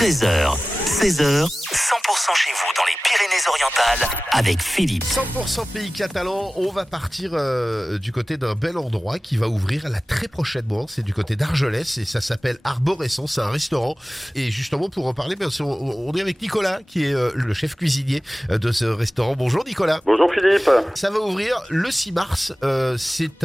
13h, 16h, 100% chez vous dans les Pyrénées-Orientales avec Philippe. 100% pays catalan, on va partir euh, du côté d'un bel endroit qui va ouvrir là très prochainement. C'est du côté d'Argelès et ça s'appelle Arborescence, c'est un restaurant. Et justement pour en parler, bien sûr, on, on est avec Nicolas qui est euh, le chef cuisinier euh, de ce restaurant. Bonjour Nicolas. Bonjour Philippe. Ça va ouvrir le 6 mars, euh, c'est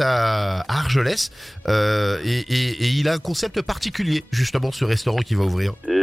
à Argelès euh, et, et- et il a un concept particulier justement ce restaurant qui va ouvrir. Et on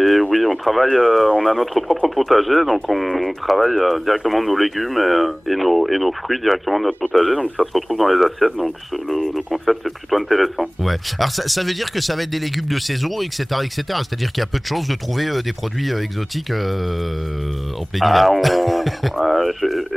travaille, euh, on a notre propre potager, donc on, on travaille euh, directement nos légumes et, et nos, et nos fruits directement de notre potager, donc ça se retrouve dans les assiettes, donc ce- le, le concept est plutôt intéressant. Ouais. Alors ça, ça veut dire que ça va être des légumes de saison, etc., etc. C'est-à-dire qu'il y a peu de chances de trouver euh, des produits euh, exotiques euh, en plein. Ah, on,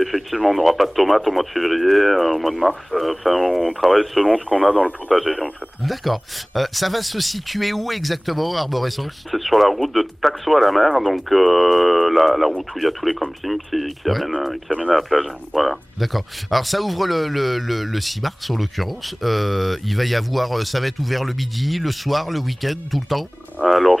effectivement, on n'aura pas de tomates au mois de février, euh, au mois de mars. Euh, Enfin, on travaille selon ce qu'on a dans le potager, en fait. D'accord. Euh, ça va se situer où exactement, Arborescence? C'est sur la route de Taxo à la mer, donc euh, la, la route où il y a tous les campings qui, qui, Ouais. amènent, euh, qui amènent à la plage. Voilà. D'accord. Alors ça ouvre le, le, le, le 6 mars en l'occurrence. Euh, il va y avoir, ça va être ouvert le midi, le soir, le week-end, tout le temps? Alors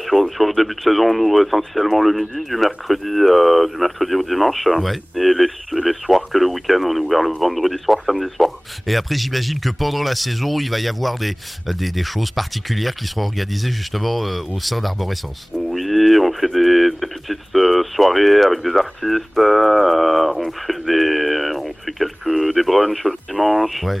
sur, sur le début de saison, on ouvre essentiellement le midi, du mercredi, euh, du mercredi au dimanche, Ouais. et les, les soirs que le week-end, on est ouvert le vendredi soir, samedi soir. Et après, j'imagine que pendant la saison, il va y avoir des, des, des choses particulières qui seront organisées justement euh, au sein d'Arborescence. Oui, fait des, des petites euh, soirées avec des artistes, euh, on fait des, on fait quelques des brunchs le dimanche. Ouais,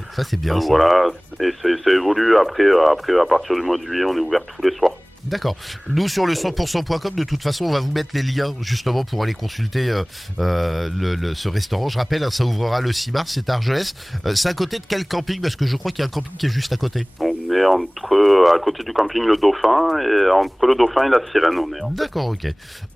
ça c'est bien. Ça. voilà, et ça, ça évolue. Après, euh, après, à partir du mois de juillet, on est ouvert tous les soirs. D'accord. Nous sur le 100%.com, de toute façon, on va vous mettre les liens justement pour aller consulter euh, euh, le, le- ce restaurant. Je rappelle, hein, ça ouvrira le 6 mars, c'est à Argelès. Euh, c'est à côté de quel camping? Parce que je crois qu'il y a un camping qui est juste à côté. On est entre, à côté du camping Le Dauphin, et entre le Dauphin et la Sirène, on est. D'accord, ok.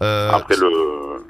Euh, Après le,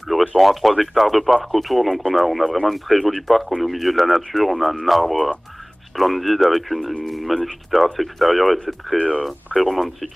le restaurant a 3 hectares de parc autour, donc on a, on a vraiment un très joli parc. On est au milieu de la nature, on a un arbre splendide avec une, une magnifique terrasse extérieure et c'est très, euh, très romantique.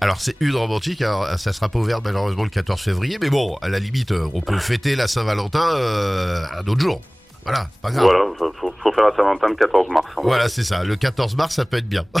Alors c'est une romantique, hein, ça sera pas ouvert malheureusement le 14 février, mais bon, à la limite, euh, on peut fêter la Saint-Valentin euh, un autre jour. Voilà, c'est pas grave. Voilà, faut, faut faire la Saint-Valentin le 14 mars. hein. Voilà, c'est ça. Le 14 mars, ça peut être bien.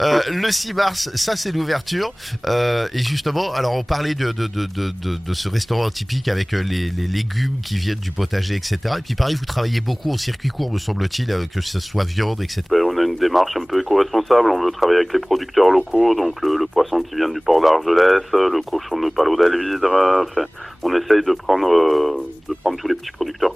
Euh, le 6 mars, ça c'est l'ouverture. Euh, et justement, alors on parlait de, de, de, de, ce restaurant typique avec euh, les, les légumes qui viennent du potager, etc. Et puis pareil, vous travaillez beaucoup en circuit court, me semble-t-il, que ce soit viande, etc. Ben, on a une démarche un peu éco-responsable. On veut travailler avec les producteurs locaux, donc le, le poisson qui vient du port d'Argelès, le cochon de Palo d'Alvidre. Enfin, on essaye de prendre, euh, de prendre tous les petits producteurs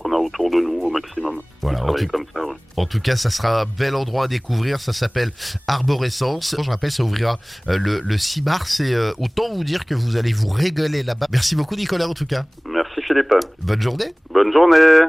autour de nous au maximum. Voilà, en tout- comme ça, ouais. En tout cas, ça sera un bel endroit à découvrir. Ça s'appelle Arborescence. Je rappelle, ça ouvrira euh, le, le 6 mars. Et euh, autant vous dire que vous allez vous régaler là-bas. Merci beaucoup, Nicolas, en tout cas. Merci Philippe. Bonne journée. Bonne journée.